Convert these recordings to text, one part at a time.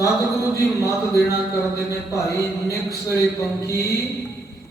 ਸਤਿਗੁਰੂ ਜੀ ਮਤ ਦੇਣਾ ਕਰਦੇ ਨੇ ਭਾਈ ਨਿਕਸਰੇ ਪੰਖੀ,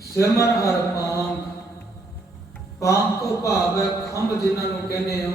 ਸਿਮਰ ਹਰ ਪਾਂਖ। ਪਾਂਖ ਤੋਂ ਭਾਵ ਹੈ ਖੰਭ ਜਿਨ੍ਹਾਂ ਨੂੰ ਕਹਿੰਦੇ ਆ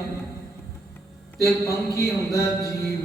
ਤੇ ਪੰਖੀ ਹੁੰਦਾ ਜੀਵ।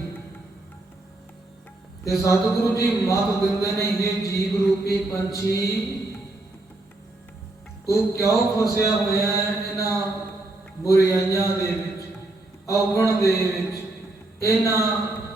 ਤੇ ਸਤਿਗੁਰੂ ਜੀ ਮਤ ਦਿੰਦੇ ਨੇ ਇਹ ਜੀਵ ਰੂਪੀ ਪੰਛੀ, ਤੂੰ ਕਿਉਂ ਫਸਿਆ ਹੋਇਆ ਹੈ ਇਹਨਾਂ ਬੁਰਾਈਆਂ ਦੇ ਵਿੱਚ, ਔਗਣ ਦੇ ਵਿੱਚ? ਇਹਨਾਂ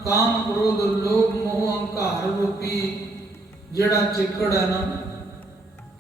ਕਾਮ ਕ੍ਰੋਧ, ਲੋਭ, ਮੋਹ ਹੰਕਾਰ ਰੂਪੀ ਜਿਹੜਾ ਚਿੱਕੜ ਹੈ ਨਾ,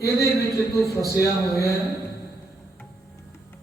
ਇਹਦੇ ਵਿੱਚ ਤੂੰ ਫਸਿਆ ਹੋਇਆ ਹੈ।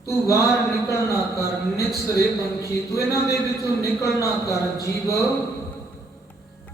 ਤੂੰ ਬਾਹਰ ਨਿਕਲਣਾ ਕਰ ਨਿਕਸਰੇ ਪੰਖੀ, ਤੂੰ ਇਹਨਾਂ ਦੇ ਵਿੱਚੋਂ ਨਿਕਲਣਾ ਕਰ ਜੀਵ।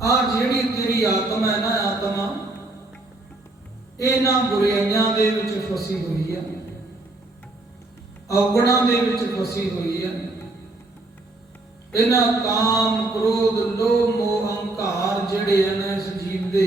ਆ ਜਿਹੜੀ ਤੇਰੀ ਆਤਮਾ ਹੈ ਨਾ, ਆਤਮਾ ਇਹਨਾਂ ਬੁਰਾਈਆਂ ਦੇ ਵਿੱਚ ਫਸੀ ਹੋਈ ਹੈ। ਔਗਣਾਂ ਦੇ ਵਿੱਚ ਫਸੀ ਹੋਈ ਹੈ। ਇਹਨਾਂ ਕਾਮ ਕ੍ਰੋਧ, ਲੋਭ, ਮੋਹ, ਅਹੰਕਾਰ ਜਿਹੜੇ ਹਨ, ਇਸ ਜੀਵ ਦੇ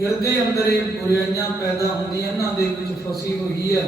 ਹਿਰਦੇ ਅੰਦਰ ਇਹ ਬੁਰਾਈਆਂ ਪੈਦਾ ਹੁੰਦੀਆਂ ਇਹਨਾਂ ਦੇ ਵਿੱਚ ਫਸੀ ਹੋਈ ਹੈ।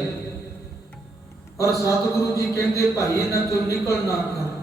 ਔਰ ਸਤਿਗੁਰੂ ਜੀ ਕਹਿੰਦੇ, ਭਾਈ ਇਹਨਾਂ ਚੋਂ ਨਿਕਲ ਨਾ ਕਰ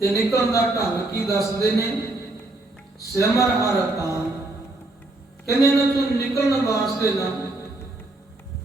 ਤੇ ਨਿਕਲਣ ਦਾ ਢੰਗ ਕੀ ਦੱਸਦੇ ਨੇ? ਸਿਮਰ ਹਰ ਪਾਨ ਕਹਿੰਦੇ ਇਹਨਾਂ ਚੋਂ ਨਿਕਲਣ ਵਾਸਤੇ ਨਾ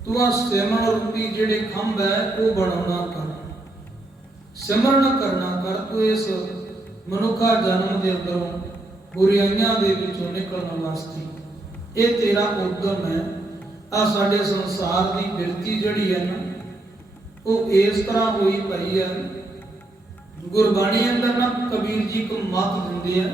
ਤੂੰ ਆ ਸਿਮਰਨ ਰੂਪੀ ਜਿਹੜੇ ਖੰਭ ਹੈ, ਉਹ ਬਣਾਉਣਾ ਕਰ। ਸਿਮਰਨ ਕਰਨਾ ਕਰ ਤੂੰ ਇਸ ਮਨੁੱਖਾ ਜਨਮ ਦੇ ਅੰਦਰੋਂ ਬੁਰਾਈਆਂ ਦੇ ਵਿੱਚੋਂ ਨਿਕਲਣ ਵਾਸਤੇ। ਇਹ ਤੇਰਾ ਉਦਮ ਹੈ। ਆ ਸਾਡੇ ਸੰਸਾਰ ਦੀ ਬਿਰਤੀ ਜਿਹੜੀ ਹੈ ਨਾ, ਉਹ ਇਸ ਤਰ੍ਹਾਂ ਹੋਈ ਪਈ ਹੈ। ਗੁਰਬਾਣੀ ਅੰਦਰ ਨਾ ਕਬੀਰ ਜੀ ਕੋ ਮਤ ਦਿੰਦੇ ਆ,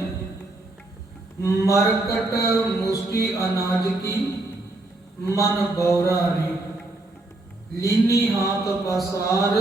ਮਰਕਟ ਮੁਸਤੀ ਅਨਾਜ ਕੀ, ਮਨ ਬੌਰਾ ਰੇ ਲੀਨੀ ਹਾਥ ਪਸਾਰ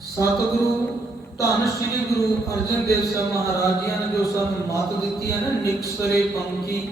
ਸਤਿਗੁਰੂ, ਧੰਨ ਸ੍ਰੀ ਗੁਰੂ ਅਰਜਨ ਦੇਵ ਸਾਹਿਬ ਮਹਾਰਾਜ ਜੀ ਨੇ ਜੋ ਸਾਨੂੰ ਮਤ ਦਿੱਤੀ ਹੈ ਨਾ, ਨਿਕਸਰੇ ਪੰਕੀ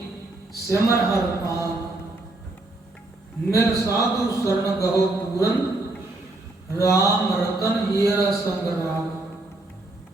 ਸਿਮਰ ਹਰ ਪਾਕ। ਨਿਰ ਸਾਧੂ ਸਰਣ ਗਹੋ ਪੂਰਨ, ਰਾਮ ਰਤਨ ਹੀਰਾ ਸੰਗ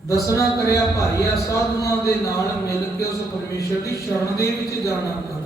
ਦਸਣਾ ਕਰਿਆ ਭਾਈਆ ਸਾਧੂਆਂ ਦੇ ਨਾਲ ਮਿਲ ਕੇ ਉਸ ਪਰਮੇਸ਼ਰ ਦੀ ਸ਼ਰਨ ਦੇ ਵਿੱਚ ਜਾਣਾ ਕਰ।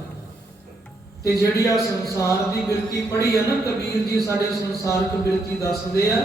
ਤੇ ਜਿਹੜੀ ਆ ਸੰਸਾਰ ਦੀ ਬਿਰਤੀ ਪੜੀ ਹੈ ਨਾ, ਕਬੀਰ ਜੀ ਸਾਡੇ ਸੰਸਾਰਕ ਬਿਰਤੀ ਦੱਸਦੇ ਆ,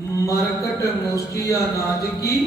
ਮਰਕਟ ਮੁਸ਼ਟੀਆ ਨਾਜ ਕੀ,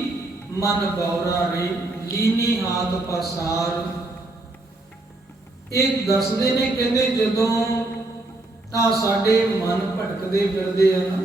ਮਨ ਬੌਰਾ ਰੇ, ਲੀਨੀ ਹਾਥ ਪਸਾਰ। ਇਹ ਦੱਸਦੇ ਨੇ, ਕਹਿੰਦੇ ਜਦੋਂ ਆ ਸਾਡੇ ਮਨ ਭਟਕਦੇ ਫਿਰਦੇ ਆ ਨਾ,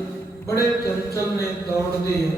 ਬੜੇ ਚੰਚਲ ਨੇ ਦੌੜਦੇ ਆ।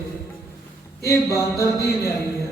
ਇਹ ਬਾਂਦਰ ਦੀ ਨਿਆਈ ਹੈ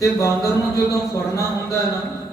ਤੇ ਬਾਂਦਰ ਨੂੰ ਜਦੋਂ ਫੜਨਾ ਹੁੰਦਾ ਹੈ ਨਾ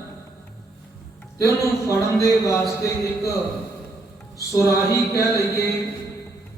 ਤੇ ਉਹਨੂੰ ਫੜਨ ਦੇ ਵਾਸਤੇ ਇੱਕ ਸੁਰਾਹੀ ਕਹਿ ਲਈਏ,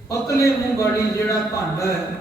ਪਤਲੇ ਮੂੰਹ ਗਾੜੀ ਜਿਹੜਾ ਭਾਂਡਾ ਹੈ,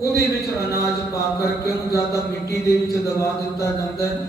ਉਹਦੇ ਵਿੱਚ ਅਨਾਜ ਪਾ ਕਰਕੇ ਉਹਨੂੰ ਜਾਂ ਤਾਂ ਮਿੱਟੀ ਦੇ ਵਿੱਚ ਦਬਾ ਦਿੱਤਾ ਜਾਂਦਾ ਹੈ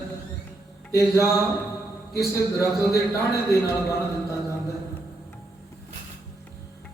ਤੇ ਜਾਂ ਕਿਸੇ ਦਰਖਤ ਦੇ ਟਾਹਣੇ ਦੇ ਨਾਲ ਬੰਨ ਦਿੱਤਾ ਜਾਂਦਾ ਹੈ।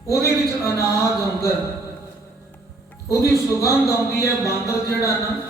ਉਹਦੇ ਵਿੱਚ ਅਨਾਜ ਆਉਂਦਾ ਉਹਦੀ ਸੁਗੰਧ ਆਉਂਦੀ ਹੈ, ਬਾਂਦਰ ਜਿਹੜਾ ਨਾ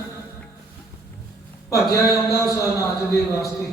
ਭੱਜਿਆ ਜਾਂਦਾ ਉਸ ਅਨਾਜ ਦੇ ਵਾਸਤੇ।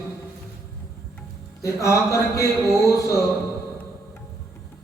ਤੇ ਆ ਕਰਕੇ ਉਸ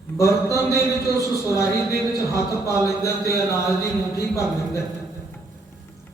ਬਰਤਨ ਦੇ ਵਿੱਚ, ਉਸ ਸੁਰਾਹੀ ਦੇ ਵਿੱਚ ਹੱਥ ਪਾ ਲੈਂਦਾ ਤੇ ਅਨਾਜ ਦੀ ਮੁੱਠੀ ਭਰ ਲੈਂਦਾ।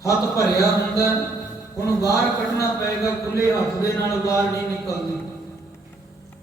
ਹੱਥ ਭਰਿਆ ਹੁੰਦਾ, ਹੁਣ ਬਾਹਰ ਕੱਢਣਾ ਪਏਗਾ ਖੁੱਲੇ ਹੱਥ ਦੇ ਨਾਲ ਬਾਹਰ ਨਹੀਂ ਨਿਕਲਦੀ।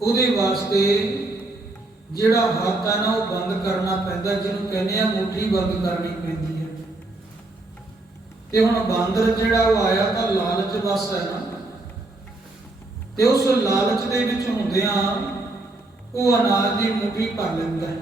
ਉਹਦੇ ਵਾਸਤੇ ਜਿਹੜਾ ਹੱਥ ਹੈ ਨਾ, ਉਹ ਬੰਦ ਕਰਨਾ ਪੈਂਦਾ, ਜਿਹਨੂੰ ਕਹਿੰਦੇ ਆ ਮੁੱਠੀ ਬੰਦ ਕਰਨੀ ਪੈਂਦੀ ਹੈ। ਤੇ ਹੁਣ ਬਾਂਦਰ ਜਿਹੜਾ ਉਹ ਆਇਆ ਤਾਂ ਲਾਲਚ ਵਸ ਹੈ ਨਾ। ਤੇ ਉਸ ਲਾਲਚ ਦੇ ਵਿੱਚ ਹੁੰਦਿਆਂ ਉਹ ਅਨਾਜ ਦੀ ਮੁੱਠੀ ਭਰ ਲੈਂਦਾ ਹੈ।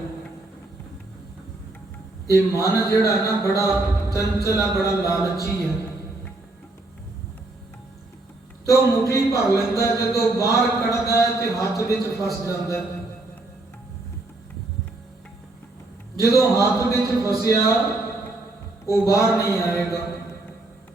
ਇਹ ਮਨ ਜਿਹੜਾ ਨਾ ਬੜਾ ਚੰਚਲ ਆ ਬੜਾ ਲਾਲਚੀ ਹੈ ਤੇ ਉਹ ਮੁੱਠੀ ਭਰ ਲੈਂਦਾ ਜਦੋਂ ਬਾਹਰ ਕੱਢਦਾ ਹੈ ਤੇ ਹੱਥ ਵਿੱਚ ਫਸ ਜਾਂਦਾ ਹੈ। ਜਦੋਂ ਹੱਥ ਵਿੱਚ ਫਸਿਆ ਉਹ ਬਾਹਰ ਨਹੀਂ ਆਏਗਾ।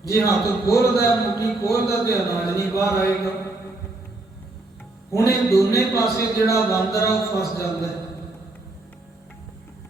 ਜੇ ਹੱਥ ਖੋਲਦਾ ਹੈ, ਖੋਲਦਾ ਤੇ ਅਨਾਜ ਨਹੀਂ ਬਾਹਰ ਆਏਗਾ। ਹੁਣ ਇਹ ਦੋਨੇ ਪਾਸੇ ਜਿਹੜਾ ਬਾਂਦਰ ਆ, ਉਹ ਫਸ ਜਾਂਦਾ ਹੈ।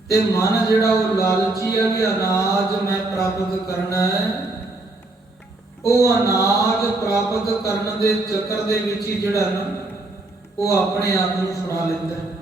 ਤੇ ਮਨ ਜਿਹੜਾ ਉਹ ਲਾਲਚੀ ਹੈ ਵੀ ਅਨਾਜ ਮੈਂ ਪ੍ਰਾਪਤ ਕਰਨਾ ਹੈ। ਉਹ ਅਨਾਜ ਪ੍ਰਾਪਤ ਕਰਨ ਦੇ ਚੱਕਰ ਦੇ ਵਿੱਚ ਹੀ ਜਿਹੜਾ ਨਾ, ਉਹ ਆਪਣੇ ਆਪ ਨੂੰ ਫੜਾ ਲੈਂਦਾ ਹੈ।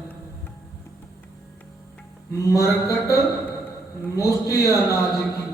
ਮਰਕਟ ਮੁਸਤੀ ਅਨਾਜ ਕੀ,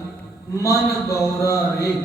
ਮਨ ਬੌਰਾ ਰੇ।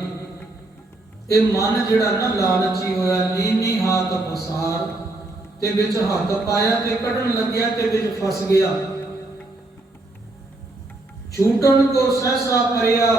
ਇਹ ਮਨ ਜਿਹੜਾ ਨਾ ਲਾਲਚੀ ਹੋਇਆ ਲੀਨੀ ਹਾਥ ਪਸਾਰ। ਤੇ ਵਿੱਚ ਹੱਥ ਪਾਇਆ ਤੇ ਕੱਢਣ ਲੱਗਿਆ ਤੇ ਵਿੱਚ ਫਸ ਗਿਆ। ਛੂਟਣ ਕੋ ਸਹਸਾ ਪਰਿਆ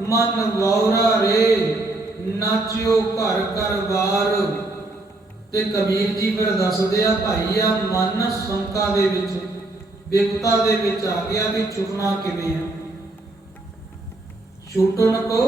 ਮਨ ਵੌਰਾ ਰੇ, ਨਾਚਿਓ ਘਰ ਘਰ ਵਾਰ। ਤੇ ਕਬੀਰ ਜੀ ਫਿਰ ਦੱਸਦੇ ਆ ਭਾਈ ਆ ਮਨ ਸੰਕਾ ਦੇ ਵਿੱਚ ਵਿਗਤਾ ਦੇ ਵਿੱਚ ਆ ਗਿਆ ਵੀ ਚੁਕਣਾ ਕਿਵੇਂ ਆ? ਛੂਟਣ ਕੋ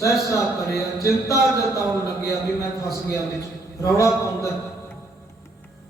ਸਹਸਾ ਪਰਿਆ ਚਿੰਤਾ ਜਤਾਉਣ ਲੱਗਿਆ ਵੀ ਮੈਂ ਫਸ ਗਿਆ ਵਿੱਚ, ਰੌਲਾ ਪਾਉਂਦਾ।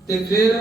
ਤੇ ਫਿਰ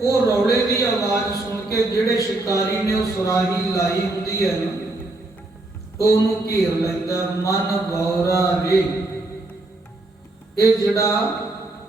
ਉਹ ਰੌਲੇ ਦੀ ਆਵਾਜ਼ ਸੁਣ ਕੇ ਜਿਹੜੇ ਸ਼ਿਕਾਰੀ ਨੇ ਉਹ ਸੁਰਾਹੀ ਲਾਈ ਹੁੰਦੀ ਹੈ ਨਾ, ਉਹਨੂੰ ਘੇਰ ਲੈਂਦਾ, ਮਨ ਗੌਰਾ ਰੇ। ਇਹ ਜਿਹੜਾ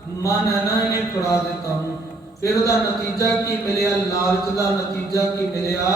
ਮਨ ਨਾ, ਇਹਨੇ ਫੜਾ ਦਿੱਤਾ ਉਹਨੂੰ। ਫਿਰ ਉਹਦਾ ਨਤੀਜਾ ਕੀ ਮਿਲਿਆ? ਲਾਲਚ ਦਾ ਨਤੀਜਾ ਕੀ ਮਿਲਿਆ?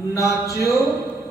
ਨਾਚਿਓ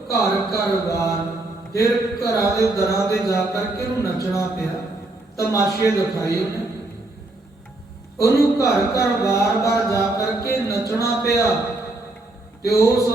ਘਰ ਘਰ ਵਾਰ। ਫਿਰ ਘਰਾਂ ਦੇ ਦਰਾਂ ਦੇ ਜਾ ਕਰਕੇ ਉਹਨੂੰ ਨੱਚਣਾ ਪਿਆ। ਤਮਾਸ਼ੇ ਦਿਖਾਏ ਉਹਨੇ। ਉਹਨੂੰ ਘਰ ਘਰ ਵਾਰ-ਵਾਰ ਜਾ ਕਰਕੇ ਨੱਚਣਾ ਪਿਆ ਤੇ ਉਸ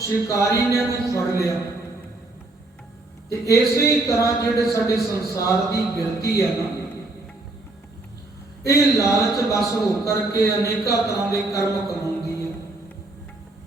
ਸ਼ਿਕਾਰੀ ਨੇ ਉਹਨੂੰ ਫੜ ਲਿਆ। ਤੇ ਇਸੇ ਹੀ ਤਰ੍ਹਾਂ ਜਿਹੜੇ ਸਾਡੇ ਸੰਸਾਰ ਦੀ ਬਿਰਤੀ ਆ ਨਾ, ਇਹ ਲਾਲਚ ਬਸ ਹੋ ਕਰਕੇ ਅਨੇਕਾਂ ਤਰ੍ਹਾਂ ਦੇ ਕਰਮ ਕਮਾਉਂਦੀ ਹੈ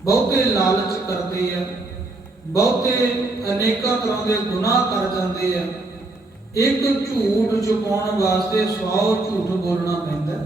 ਬਹੁਤੇ ਲਾਲਚ ਕਰਦੇ ਆ, ਬਹੁਤੇ ਅਨੇਕਾਂ ਤਰ੍ਹਾਂ ਦੇ ਗੁਨਾਹ ਕਰ ਜਾਂਦੇ ਆ। ਇੱਕ ਝੂਠ ਛੁਪਾਉਣ ਵਾਸਤੇ 100 ਝੂਠ ਬੋਲਣਾ ਪੈਂਦਾ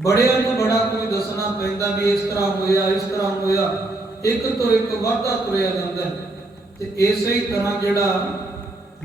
ਬੜਿਆਂ ਨੂੰ ਬੜਾ ਕੋਈ ਦੱਸਣਾ ਪੈਂਦਾ ਵੀ ਇਸ ਤਰ੍ਹਾਂ ਹੋਇਆ, ਇਸ ਤਰ੍ਹਾਂ ਹੋਇਆ, ਇੱਕ ਤੋਂ ਇੱਕ ਵਾਧਾ ਤੁਰਿਆ ਜਾਂਦਾ ਹੈ। ਤੇ ਇਸੇ ਹੀ ਤਰ੍ਹਾਂ ਜਿਹੜਾ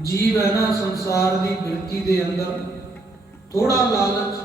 ਜੀਵ ਹੈ ਨਾ, ਸੰਸਾਰ ਦੀ ਬਿਰਤੀ ਦੇ ਅੰਦਰ ਥੋੜਾ ਲਾਲਚ,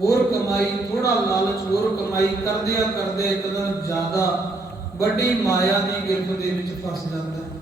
ਹੋਰ ਕਮਾਈ ਥੋੜਾ ਲਾਲਚ, ਹੋਰ ਕਮਾਈ ਕਰਦਿਆਂ ਕਰਦੇ ਇੱਕ ਦਿਨ ਜ਼ਿਆਦਾ ਵੱਡੀ ਮਾਇਆ ਦੀ ਗਿਰਫਤ ਦੇ ਵਿੱਚ ਫਸ ਜਾਂਦਾ ਹੈ